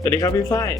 สวัสดีครับพี่ฝ้าย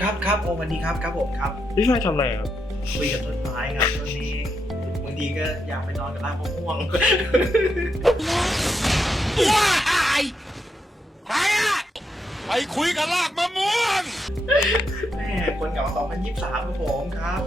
ครับครับโอ้สวัสดีครับครับผมครับพี่ฝ้ายทำอะไรครับคุยกับต้นไม้ครับต้นนี้บางทีก็อยากไปนอนกับรากมะม่วงว่าไอ้ใครอะไปคุยกับลากมะม่วง แม่คนเก่า2023ครับผมครับ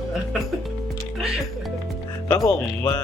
แล้วผมมา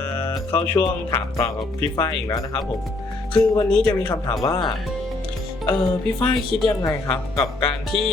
เข้าช่วงถามตอบกับพี่ฝ้ายอีกแล้วนะครับผม คือวันนี้จะมีคำถามว่า เออพี่ฝ้ายคิดยังไงครับ กับการที่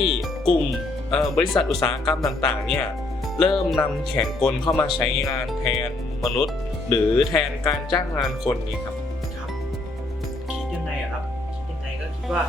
กลุ่มเออบริษัทอุตสาหกรรมต่างๆ เนี่ยเริ่มนำแข่งกลเข้ามาใช้งานแทนมนุษย์ หรือแทนการจ้างงานคนนี้ครับครับคิดยังไงอะครับคิดยังไงก็คิดว่า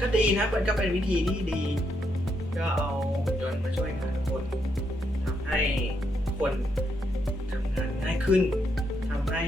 ก็ดีนะมันก็เป็นวิธีที่ดี ก็เอาหุ่นยนต์มาช่วยงานคนทำให้คนทำงานง่ายขึ้นทำให้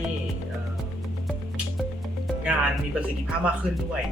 งานมีประสิทธิภาพมากขึ้นด้วย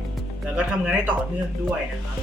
แล้วก็ทำงานได้ต่อเนื่องด้วยนะครับ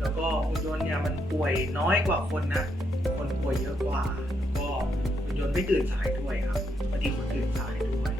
แล้วก็หุ่นยนต์เนี่ยมันป่วยน้อยกว่าคนนะ คนป่วยเยอะกว่า แล้วก็หุ่นยนต์ไม่ตื่นสายด้วยครับบางทีคนตื่นสายด้วย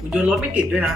หุ่นยนต์รถไม่ติดด้วยนะ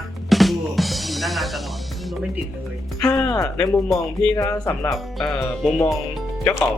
ดูอยู่หน้างานตลอดรถไม่ติดเลย ถ้าในมุมมองพี่ถ้าสำหรับเอ่อมุมมองเจ้าของ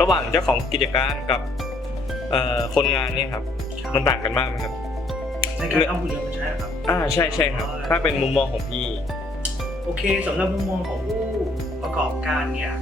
ระหว่างเจ้าของกิจการกับเอ่อคนงานเนี่ยครับ มันต่างกันมากไหมครับในการเอาหุ่นยนต์มาใช้นะครับ อ่าใช่ใช่ครับ ถ้าเป็นมุมมองของพี่ โอเคสำหรับมุมมองของผู้ประกอบการเนี่ย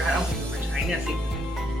การเอาหุ่นยนต์มาใช้เนี่ยสิ่ง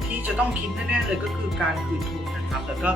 ที่จะต้องคิดแน่ๆเลยก็คือการคืนทุนนะครับ แล้วก็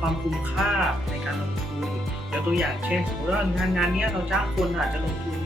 ความคุ้มค่าในการลงทุนยกตัวอย่างเช่นสมมติว่างานงานเนี้ยเราจ้างคนอาจจะลงทุน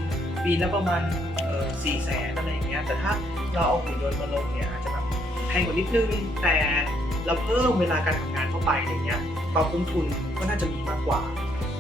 ปีละประมาณสี่แสนอะไรอย่างเงี้ยแต่ถ้าเราเอาหุ่นยนต์มาลงเนี่ยอาจจะแบบแพงกว่านิดนึงแต่เราเพิ่มเวลาการทำงานเข้าไปอะไรเงี้ยความคุ้มทุนก็น่าจะมีมากกว่า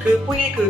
คือพูดง่ายคือ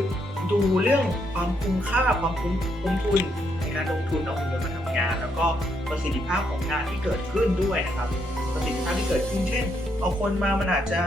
ดูเรื่องความคุ้มค่าความคุ้มคุ้มทุนในการลงทุนเอาหุ่นมาทำงาน แล้วก็ประสิทธิภาพของงานที่เกิดขึ้นด้วยนะครับประสิทธิภาพที่เกิดขึ้นเช่นเอาคนมามันอาจจะ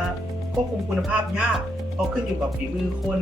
ควบคุมคุณภาพยากเพราะขึ้นอยู่กับฝีมือคน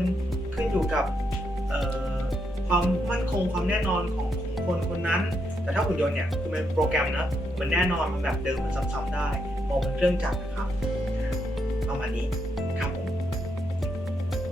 ขึ้นอยู่กับความมั่นคงความแน่นอนของของคนคนนั้น แต่ถ้าหุ่นยนต์เนี่ยคือมันเป็นโปรแกรมนะมันแน่นอนมันแบบเดิมมันซ้ำๆได้มองเป็นเครื่องจักรนะครับประมาณนี้ครับผม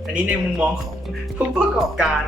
อันนี้ในมุมมองของผู้ประกอบการ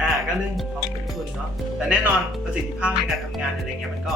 อ่าก็เรื่องความคุ้มทุนเนาะแต่แน่นอนประสิทธิภาพในการทำงานอะไรเงี้ยมันก็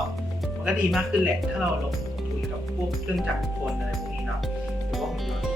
มันก็ดีมากขึ้นแหละ ถ้าเราลงทุนกับพวกเครื่องจักรกลอะไรพวกนี้เนาะหรือว่าหุ่นยนต์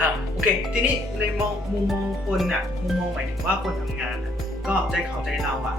อะโอเค ทีนี้ในมองมุมมองคนอะมุมมองหมายถึงว่าคนทำงานอะก็ใจเขาใจเราอะ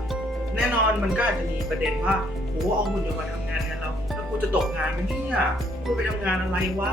แน่นอนมันก็อาจจะมีประเด็นว่าโอ้เอาหุ่นยนต์มาทำงานแทนเราแล้วกูจะตกงานไหมเนี่ยกูไปทำงานอะไรวะ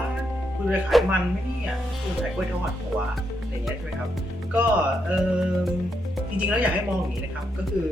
กูไปขายมันไหมเนี่ยกูขายกล้วยทอดหัว อย่างเงี้ยใช่ไหมครับ ก็เออจริงๆแล้วอยากให้มองอย่างนี้นะครับ ก็คือ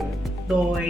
โดย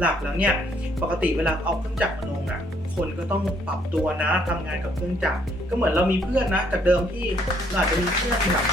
หลักแล้วเนี่ยปกติเวลาเอาเครื่องจักรมาลงอะคนก็ต้องปรับตัวนะทำงานกับเครื่องจักรก็เหมือนเรามีเพื่อนนะ จากเดิมที่เราอาจจะมีเพื่อนแบบ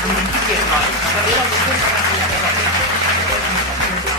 ทำงานที่เกียจหน่อยตอนนี้เรามีเพื่อนทำงานขยันแล้วแบบเนี่ยก็ทำกับเพื่อนเรา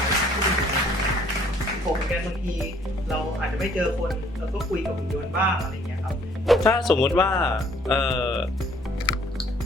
ผมเหมือนกันบางทีเราอาจจะไม่เจอคนเราก็คุยกับหุ่นยนต์บ้างอะไรอย่างเงี้ยครับ ถ้าสมมุติว่าเออ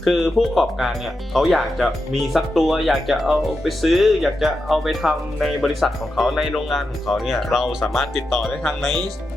คือผู้ประกอบการเนี่ยเขาอยากจะมีสักตัว อยากจะเอาไปซื้อ อยากจะเอาไปทำในบริษัทของเขาในโรงงานของเขาเนี่ยครับเราสามารถติดต่อได้ทางไหน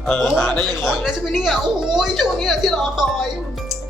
เออหาได้ยังไงโอ้แล้วใช่ไหมเนี่ยโอ้ยช่วงนี้ที่รอคอย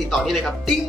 ติดต่อนี่เลยครับติ้ง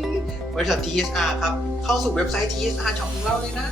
บริษัท TSR ครับ เข้าสู่เว็บไซต์ TSR ช็อปของเราเลยนะ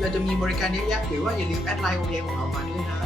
เราจะมีบริการเยอะแยะหรือว่าอย่าลืมแอดไลน์ OA ของเรามาด้วยนะ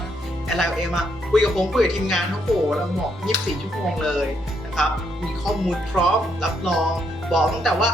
แอดไลน์ OA มาคุยกับผมคุยกับทีมงานโอ้โหเราเหมาะ24 ชั่วโมงเลยนะครับมีข้อมูลพร้อมรับรองบอกตั้งแต่ว่า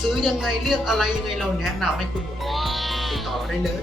ซื้อยังไงเลือกอะไรยังไงเราแนะนำให้คุณหมดเลยติดต่อเราได้เลย